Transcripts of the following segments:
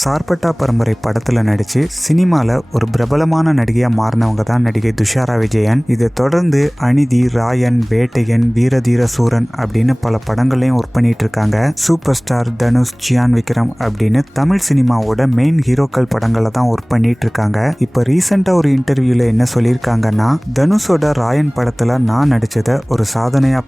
சார்பட்டா பரம்பரை படத்துல நடிச்சு சினிமால ஒரு பிரபலமான நடிகையா மாறினவங்க தான் நடிகை துஷாரா விஜயன். இதை தொடர்ந்து அனிதி ராயன் வேட்டையன் வீரதீர சூரன் அப்படின்னு பல படங்களையும் ஒர்க் பண்ணிட்டு இருக்காங்க. சூப்பர் ஸ்டார் தனுஷ் ஜியான் விக்ரம் அப்படின்னு தமிழ் சினிமாவோட மெயின் ஹீரோக்கள் படங்களை தான் ஒர்க் பண்ணிட்டு இருக்காங்க. இப்போ ரீசெண்டா ஒரு இன்டர்வியூல என்ன சொல்லியிருக்காங்கன்னா தனுஷோட ராயன் படத்துல நான் நடிச்சதை ஒரு சாதனையா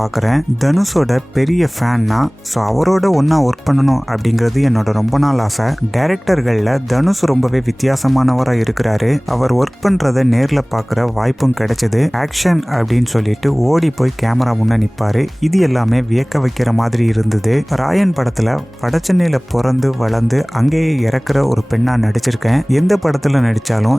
பார்க்குறேன் தனுஷோட பெரிய ஃபேன்னா ஸோ அவரோட ஒன்றா ஒர்க் பண்ணணும் அப்படிங்கிறது என்னோட ரொம்ப நாள் ஆசை. கேரக்டர்களில் தனுஷ் ரொம்பவே வித்தியாசமானவராக இருக்கிறாரு. அவர் ஒர்க் பண்ணுறத நேரில் பார்க்குற வாய்ப்பும் கிடைச்சது. ஆக்ஷன் அப்படின்னு சொல்லிட்டு ஓடி போய் கேமரா முன்னே நிற்பாரு இது எல்லாமே வியக்க வைக்கிற மாதிரி இருந்தது. ராயன் படத்தில் வடச்சென்னையில் பிறந்து வளர்ந்து அங்கேயே இறக்குற ஒரு பெண்ணாக நடிச்சிருக்கேன். எந்த படத்தில் நடித்தாலும்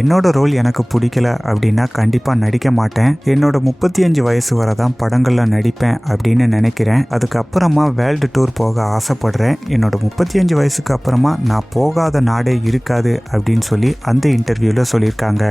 என்னோட ரோல் எனக்கு பிடிக்கல அப்படின்னா கண்டிப்பாக நடிக்க மாட்டேன். என்னோட முப்பத்தி அஞ்சு வயசு வரை தான் படங்களில் நடிப்பேன் அப்படின்னு நினைக்கிறேன். அதுக்கப்புறமா வேர்ல்டு டூர் போக ஆசைப்படுறேன். என்னோட முப்பத்தி அஞ்சு வயசுக்கு அப்புறமா நான் போகாத நாடே இருக்காது அப்படின்னு சொல்லி அந்த இன்டர்வியூவில் சொல்லியிருக்காங்க.